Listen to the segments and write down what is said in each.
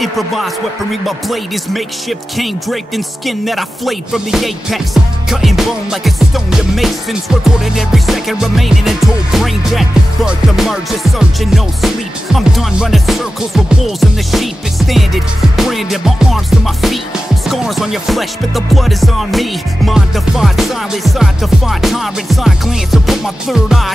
Improvised weaponry, my blade is makeshift cane draped in skin that I flayed from the apex. Cutting bone like a stone to masons. Recorded every second, remaining until brain dead. Birth emerge, a surge and no sleep. I'm done running circles with wolves and the sheep. It's standing, branded my arms to my feet. Scars on your flesh, but the blood is on me. Mind defied silence, I defy tyrants. I glance and put my third eye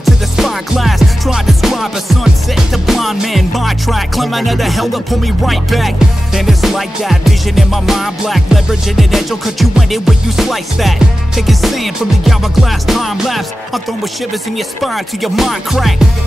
to the spyglass. Try to describe a sunset to blind man. My track, climbing out of hell to pull me right back. And it's like that, vision in my mind, black leveraging an edge will cut you anywhere you slice that. Taking sand from the hourglass, time lapse. I'm throwing shivers in your spine till your mind crack. Your mind crack.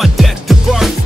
My death to birth.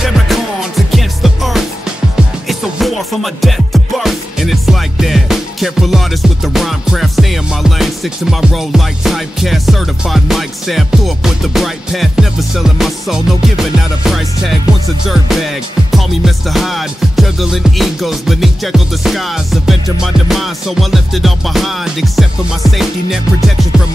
Terracons against the earth. It's a war from my death to birth. And it's like that. Careful artist with the rhyme craft, stay in my lane, stick to my role like typecast. Certified Mike Sap, Thorpe with the bright path, never selling my soul, no giving out a price tag. Once a dirt bag, call me Mr. Hyde, juggling egos beneath Jekyll disguise. Avenging my demise, so I left it all behind. Except for my safety net, protection from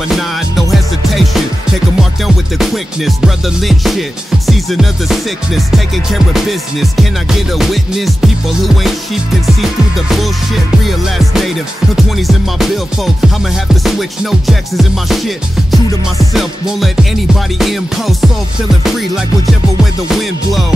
a nine, no hesitation. Take a down with the quickness, Brotha Lynch shit. Season of the sickness, taking care of business. Can I get a witness? People who ain't sheep can see through the bullshit. Real ass native, no 20s in my billfold. I'ma have to switch, no Jacksons in my shit. True to myself, won't let anybody impose. Soul feeling free like whichever way the wind blow.